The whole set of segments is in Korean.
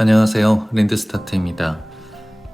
안녕하세요. 랜드스타트입니다.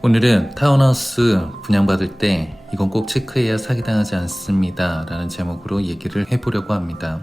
오늘은 타운하우스 분양받을 때 이건 꼭 체크해야 사기당하지 않습니다. 라는 제목으로 얘기를 해보려고 합니다.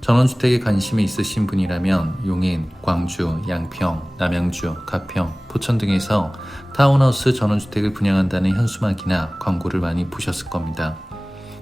전원주택에 관심이 있으신 분이라면 용인, 광주, 양평, 남양주, 가평, 포천 등에서 타운하우스 전원주택을 분양한다는 현수막이나 광고를 많이 보셨을 겁니다.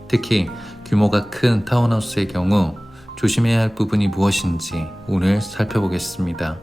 특히 규모가 큰 타운하우스의 경우 조심해야 할 부분이 무엇인지 오늘 살펴보겠습니다.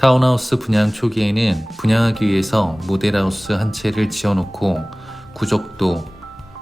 타운하우스 분양 초기에는 분양하기 위해서 모델하우스 한 채를 지어놓고 구적도,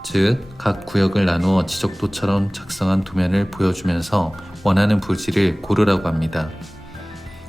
즉 각 구역을 나누어 지적도처럼 작성한 도면을 보여주면서 원하는 부지를 고르라고 합니다.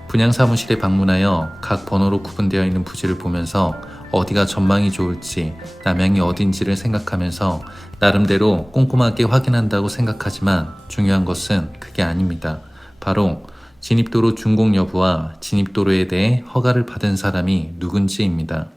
분양 사무실에 방문하여 각 번호로 구분되어 있는 부지를 보면서 어디가 전망이 좋을지, 남향이 어딘지를 생각하면서 나름대로 꼼꼼하게 확인한다고 생각하지만 중요한 것은 그게 아닙니다. 바로 진입도로 준공 여부와 진입도로에 대해 허가를 받은 사람이 누군지입니다.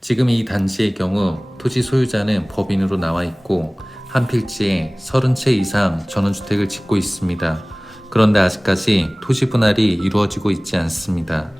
지금 이 단지의 경우 토지 소유자는 법인으로 나와 있고 한 필지에 30채 이상 전원주택을 짓고 있습니다. 그런데 아직까지 토지 분할이 이루어지고 있지 않습니다.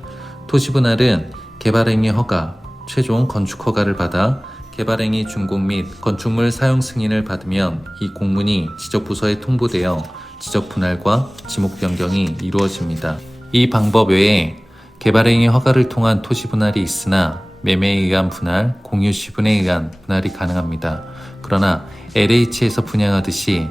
토지 분할은 개발행위 허가, 최종 건축 허가를 받아 개발행위 준공 및 건축물 사용 승인을 받으면 이 공문이 지적부서에 통보되어 지적 분할과 지목 변경이 이루어집니다. 이 방법 외에 개발행위 허가를 통한 토지 분할이 있으나 매매에 의한 분할, 공유 시분에 의한 분할이 가능합니다. 그러나 LH에서 분양하듯이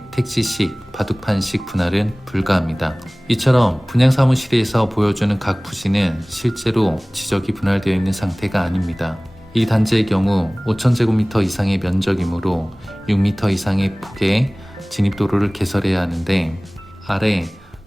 택지식, 바둑판식 분할은 불가합니다. 이처럼 분양 사무실에서 보여주는 각 부지는 실제로 지적이 분할되어 있는 상태가 아닙니다. 이 단지의 경우 5,000제곱미터 이상의 면적이므로 6m 이상의 폭의 진입도로를 개설해야 하는데 아래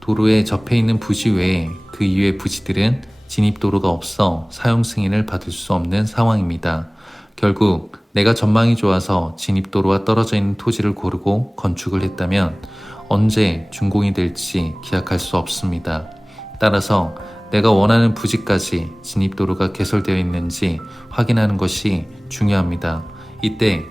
도로에 접해 있는 부지 외에 그 이외의 부지들은 진입도로가 없어 사용 승인을 받을 수 없는 상황입니다. 결국 내가 전망이 좋아서 진입도로와 떨어져 있는 토지를 고르고 건축을 했다면 언제 준공이 될지 기약할 수 없습니다. 따라서 내가 원하는 부지까지 진입도로가 개설되어 있는지 확인하는 것이 중요합니다. 이때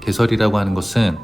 개설이라고 하는 것은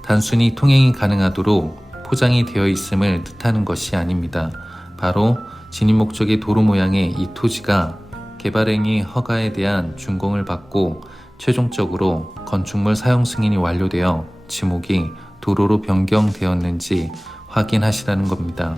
단순히 통행이 가능하도록 포장이 되어 있음을 뜻하는 것이 아닙니다. 바로 진입 목적의 도로 모양의 이 토지가 개발행위 허가에 대한 준공을 받고 최종적으로 건축물 사용 승인이 완료되어 지목이 도로로 변경되었는지 확인하시라는 겁니다.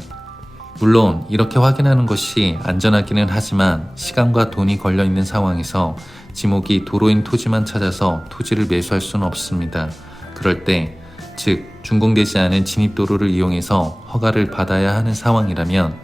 물론 이렇게 확인하는 것이 안전하기는 하지만 시간과 돈이 걸려 있는 상황에서 지목이 도로인 토지만 찾아서 토지를 매수할 수는 없습니다. 그럴 때, 즉, 준공되지 않은 진입도로를 이용해서 허가를 받아야 하는 상황이라면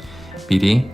미리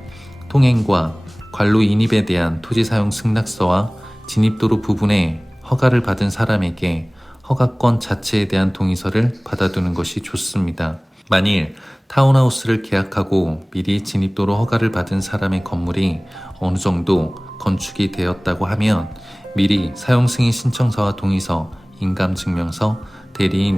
통행과 관로 인입에 대한 토지 사용 승낙서와 진입도로 부분에 허가를 받은 사람에게 허가권 자체에 대한 동의서를 받아두는 것이 좋습니다. 만일 타운하우스를 계약하고 미리 진입도로 허가를 받은 사람의 건물이 어느 정도 건축이 되었다고 하면 미리 사용승인 신청서와 동의서, 인감증명서, 대리인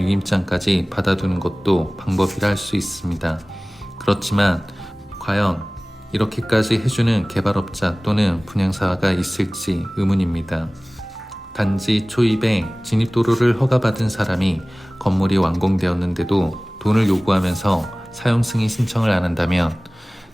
위임장까지 받아두는 것도 방법이라 할 수 있습니다. 그렇지만 과연 이렇게까지 해주는 개발업자 또는 분양사가 있을지 의문입니다. 단지 초입에 진입도로를 허가받은 사람이 건물이 완공되었는데도 돈을 요구하면서 사용 승인 신청을 안 한다면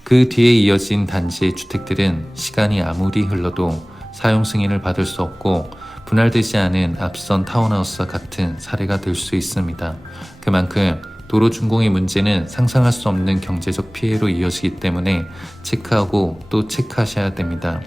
그 뒤에 이어진 단지의 주택들은 시간이 아무리 흘러도 사용 승인을 받을 수 없고 분할되지 않은 앞선 타운하우스와 같은 사례가 될 수 있습니다. 그만큼 도로 준공의 문제는 상상할 수 없는 경제적 피해로 이어지기 때문에 체크하고 또 체크하셔야 됩니다.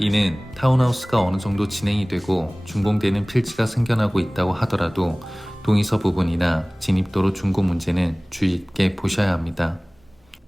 이는 타운하우스가 어느 정도 진행이 되고 준공되는 필지가 생겨나고 있다고 하더라도 동의서 부분이나 진입도로 준공 문제는 주의 있게 보셔야 합니다.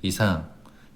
이상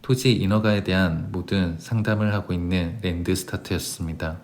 토지 인허가에 대한 모든 상담을 하고 있는 랜드 스타트였습니다.